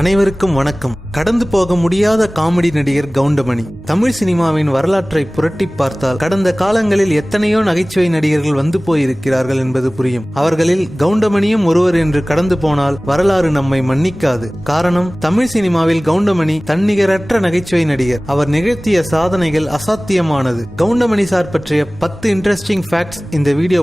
அனைவருக்கும் வணக்கம். கடந்து போக முடியாத காமெடி நடிகர் கவுண்டமணி. தமிழ் சினிமாவின் வரலாற்றை புரட்டி பார்த்தால் கடந்த காலங்களில் எத்தனையோ நகைச்சுவை நடிகர்கள் வந்து போயிருக்கிறார்கள் என்பது புரியும். அவர்களில் கவுண்டமணியும் ஒருவர் என்று கடந்து போனால் வரலாறு நம்மை மன்னிக்காது. காரணம் தமிழ் சினிமாவில் கவுண்டமணி தன்னிகரற்ற நகைச்சுவை நடிகர். அவர் நிகழ்த்திய சாதனைகள் அசாத்தியமானது. கவுண்டமணி சார் பற்றிய பத்து இன்ட்ரெஸ்டிங் ஃபேக்ட்ஸ் இந்த வீடியோ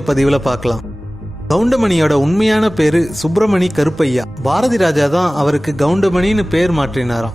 பதிவில் பார்க்கலாம். கவுண்டமணியோட உண்மையான பேரு சுப்பிரமணி கருப்பையா. பாரதி ராஜா தான் அவருக்கு கவுண்டமணின்னு பேர் மாற்றினாராம்.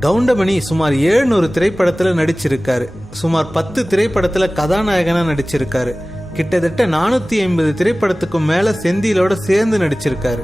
கவுண்டமணி சுமார் ஏழுநூறு திரைப்படத்துல நடிச்சிருக்காரு. சுமார் பத்து திரைப்படத்துல கதாநாயகனா நடிச்சிருக்காரு. கிட்டத்தட்ட நானூத்தி ஐம்பது திரைப்படத்துக்கும் மேல செந்திலோட சேர்ந்து நடிச்சிருக்காரு.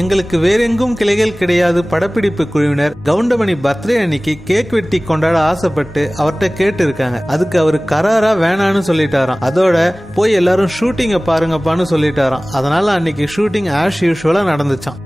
எங்களுக்கு வேறெங்கும் கிளைகள் கிடையாது. படப்பிடிப்பு குழுவினர் கவுண்டமணி பர்த்டே அன்னைக்கு கேக் வெட்டி கொண்டாட ஆசைப்பட்டு அவர்கிட்ட கேட்டு இருக்காங்க அதுக்கு அவர் கராரா வேணான்னு சொல்லிட்டாராம். அதோட போய் எல்லாரும் ஷூட்டிங்கை பாருங்கப்பான்னு சொல்லிட்டாராம். அதனால அன்னைக்கு ஷூட்டிங் ஆஸ் யூஷுவலா நடந்துச்சான்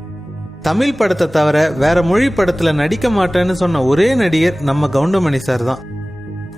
தமிழ் படத்தை தவிர வேற மொழி படத்துல நடிக்க மாட்டேன்னு சொன்ன ஒரே நடிகர் நம்ம கவுண்டமணி சார் தான்.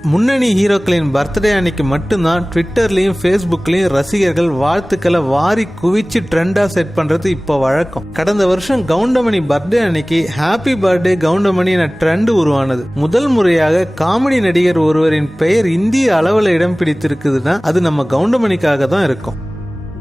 முன்னணி ஹீரோக்களின் பர்த்டே அன்னைக்கு மட்டும்தான் ட்விட்டர்லயும் ஃபேஸ்புக்லயும் ரசிகர்கள் வாழ்த்துக்களை வாரி குவிச்சு ட்ரெண்டா செட் பண்றது இப்போ வழக்கம். கடந்த வருஷம் கவுண்டமணி பர்த்டே அன்னைக்கு ஹாப்பி பர்த்டே கவுண்டமணி என ட்ரெண்ட் உருவானது. முதல் முறையாக காமெடி நடிகர் ஒருவரின் பெயர் இந்திய அளவில் இடம் பிடித்திருக்குதுன்னா அது நம்ம கவுண்டமணிக்காக தான் இருக்கும்.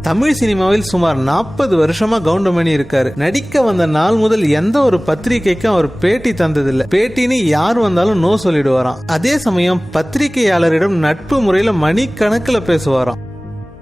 தமிழ் சினிமாவில் சுமார் நாற்பது வருஷமா கவுண்டமணி இருக்காரு. நடிக்க வந்த நாள் முதல் எந்த ஒரு பத்திரிகைக்கும் அவர் பேட்டி தந்ததில்லை. பேட்டின்னு யார் வந்தாலும் நோ சொல்லிடுவாராம். அதே சமயம் பத்திரிகையாளரிடம் நட்பு முறையில மணிக்கணக்கில் பேசுவாராம்.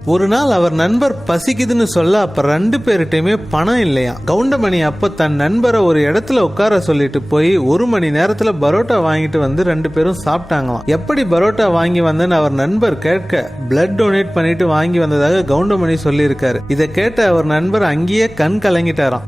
ஒரு நாள் அவர் நண்பர் பசிக்குதுன்னு சொல்ல அப்ப ரெண்டு பேர்கிட்டயுமே பணம் இல்லையா? கவுண்டமணி அப்ப தன் நண்பரை ஒரு இடத்துல உட்கார சொல்லிட்டு போய் ஒரு மணி நேரத்துல பரோட்டா வாங்கிட்டு வந்து ரெண்டு பேரும் சாப்பிட்டாங்களாம். எப்படி பரோட்டா வாங்கி வந்தேன்னு அவர் நண்பர் கேட்க பிளட் டொனேட் பண்ணிட்டு வாங்கி வந்ததாக கவுண்டமணி சொல்லியிருக்காரு. இதை கேட்ட அவர் நண்பர் அங்கேயே கண் கலங்கிட்டாராம்.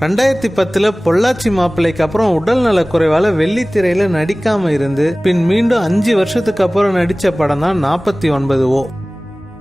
ரெண்டாயிரத்தி பத்துல பொள்ளாச்சி மாப்பிள்ளைக்கு அப்புறம் உடல் நல குறைவால வெள்ளித்திரையில நடிக்காம இருந்து பின் மீண்டும் அஞ்சு வருஷத்துக்கு அப்புறம் நடிச்ச படம் தான் நாற்பத்தி ஒன்பது ஓ.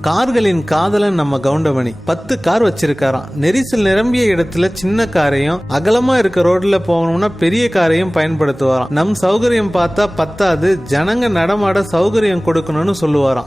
கார்களின் காதலன் நம்ம கவுண்டமணி. பத்து கார் வச்சிருக்காராம். நெரிசல் நிரம்பிய இடத்துல சின்ன காரையும் அகலமா இருக்க ரோட்ல போகணும்னா பெரிய காரையும் பயன்படுத்துவாராம். நம் சௌகரியம் பார்த்தா பத்தாது ஜனங்க நடமாட சௌகரியம் கொடுக்கணும்னு சொல்லுவாராம்.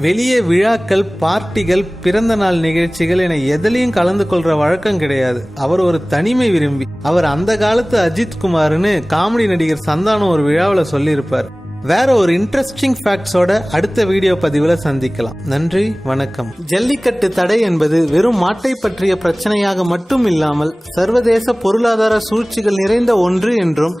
வெளியே விழாக்கள் பார்ட்டிகள் பிறந்த நாள் நிகழ்ச்சிகள் என எதிலையும் கலந்து கொள்ற வழக்கம் கிடையாது. அவர் ஒரு தனிமை விரும்பி. அவர் அந்த காலத்து அஜித் குமார்னு காமெடி நடிகர் சந்தானம் ஒரு விழாவில் சொல்லியிருப்பார். வேற ஒரு இன்ட்ரெஸ்டிங் ஃபேக்ட்ஸோட அடுத்த வீடியோ பதிவில் சந்திக்கலாம். நன்றி வணக்கம். ஜல்லிக்கட்டு தடை என்பது வெறும் மாட்டை பற்றிய பிரச்சனையாக மட்டும் இல்லாமல் சர்வதேச பொருளாதார சூழ்ச்சிகள் நிறைந்த ஒன்று என்றும்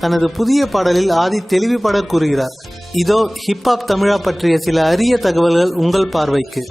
தனது புதிய பாடலில் ஆதி தெளிவுபட கூறுகிறார். இதோ ஹிப்ஹாப் தமிழா பற்றிய சில அரிய தகவல்கள் உங்கள் பார்வைக்கு.